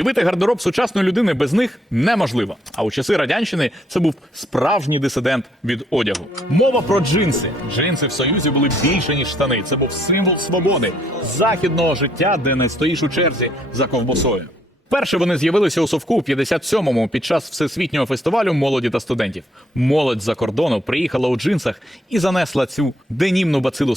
Уявити гардероб сучасної людини без них неможливо. А у часи радянщини це був справжній дисидент від одягу. Мова про джинси. Джинси в союзі були більше ніж штани. Це був символ свободи, західного життя, де не стоїш у черзі за ковбасою. Перше вони з'явилися у совку в 57-му під час всесвітнього фестивалю молоді та студентів. Молодь за кордону приїхала у джинсах і занесла цю денімну бацилу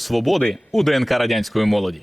свободи у ДНК радянської молоді.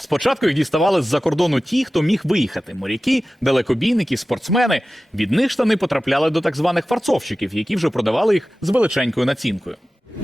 Спочатку їх діставали з-за кордону ті, хто міг виїхати: моряки, далекобійники, спортсмени. Від них штани потрапляли до так званих фарцовщиків, які вже продавали їх з величенькою націнкою.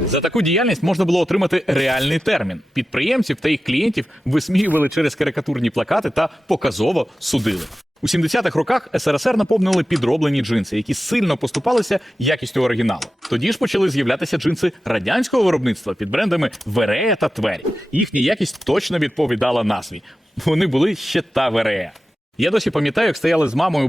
За таку діяльність можна було отримати реальний термін. Підприємців та їх клієнтів висміювали через карикатурні плакати та показово судили. У 70-х роках СРСР наповнили підроблені джинси, які сильно поступалися якістю оригіналу. Тоді ж почали з'являтися джинси радянського виробництва під брендами Верея та Твері. Їхня якість точно відповідала назві. Вони були ще та Верея. Я досі пам'ятаю, як стояли з мамою у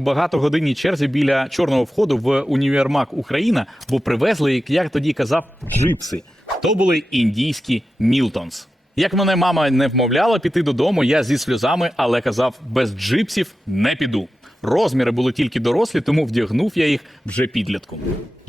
багатогодинній черзі біля чорного входу в універмаг Україна, бо привезли, як я тоді казав, джипси. То були індійські Мілтонс. Як мене мама не вмовляла піти додому, я зі сльозами, але казав, без джипсів не піду. Розміри були тільки дорослі, тому вдягнув я їх вже підлітком.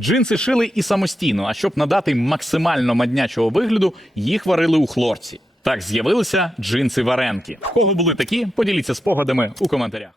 Джинси шили і самостійно, а щоб надати максимально маднячого вигляду, їх варили у хлорці. Так з'явилися джинси варенки. В кого були такі? Поділіться спогадами у коментарях.